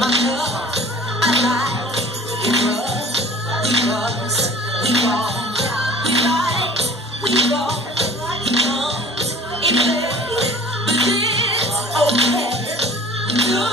my love, my life, we run, we buzz, we walk, we fight, we walk, we hunt, it play, but it's okay. You,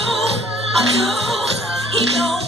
I do, he knows.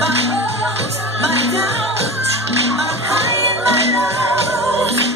my hopes, my downs, my high and my lows.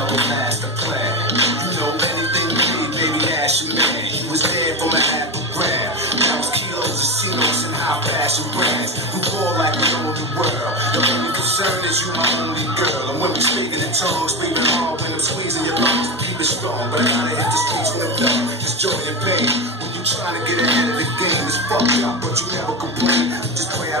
know master plan. You know anything you need, baby, ask your man. He was there from a half a gram. That was kilos, casinos, and high fashion brands. Who call like we know the world. Your only concern is you my only girl. And when we speak in the tongues, breathing hard when I'm squeezing your lungs, keep it strong. But I gotta hit the streets when I'm done. It's joy and pain. When you trying to get ahead of the game, it's fucked up, but you never complain. Just pray I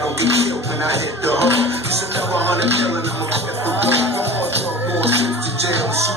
don't get killed when I hit the hood. It's another hundred million, I'm a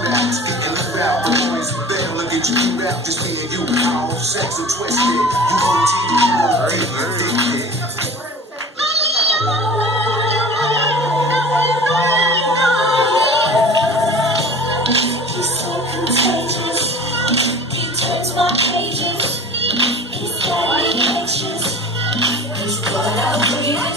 you. And look out, the always better look at you out. Just me and you, all sex and twisted. You OT, you OT, you addicted.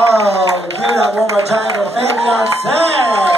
Oh, give it up one more time for Fabian Sack.